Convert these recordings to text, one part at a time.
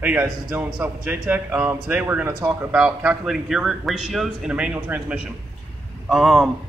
Hey guys, this is Dillon Selph with JTech. Um, today we're going to talk about calculating gear ratios in a manual transmission. Um,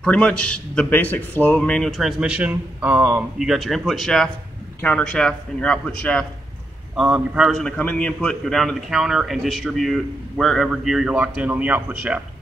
pretty much the basic flow of manual transmission. Um, you got your input shaft, counter shaft, and your output shaft. Um, your power is going to come in the input, go down to the counter, and distribute wherever gear you're locked in on the output shaft.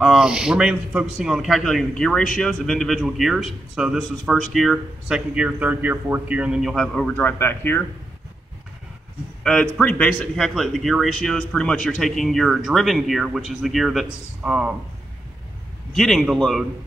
Um, we're mainly focusing on calculating the gear ratios of individual gears. So this is first gear, second gear, third gear, fourth gear, and then you'll have overdrive back here. Uh, it's pretty basic to calculate the gear ratios. Pretty much you're taking your driven gear, which is the gear that's um, getting the load,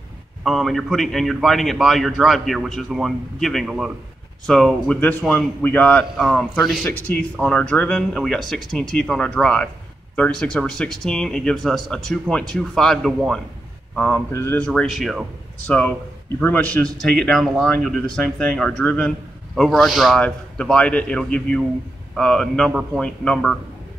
um, and you're putting and you're dividing it by your drive gear, which is the one giving the load. So with this one, we got um, 36 teeth on our driven, and we got 16 teeth on our drive. 36 over 16, it gives us a 2.25 to 1, because um, it is a ratio. So you pretty much just take it down the line. You'll do the same thing. Our driven over our drive, divide it. It'll give you uh, number point number,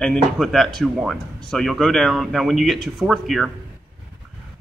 and then you put that to one. So you'll go down. Now when you get to fourth gear,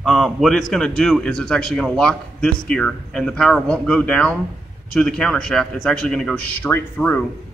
um, what it's going to do is it's actually going to lock this gear, and the power won't go down to the counter shaft. It's actually going to go straight through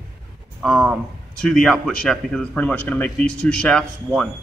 um, to the output shaft because it's pretty much going to make these two shafts one.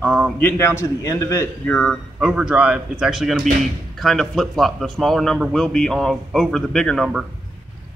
Um, getting down to the end of it, your overdrive, it's actually going to be kind of flip-flop. The smaller number will be on, over the bigger number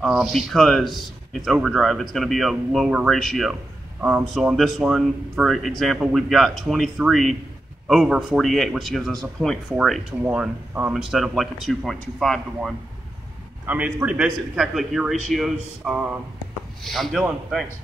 uh, because it's overdrive. It's going to be a lower ratio. Um, so on this one, for example, we've got 23 over 48, which gives us a 0.48 to 1 um, instead of like a 2.25 to 1. I mean, it's pretty basic to calculate gear ratios. Um, I'm Dillon. Thanks.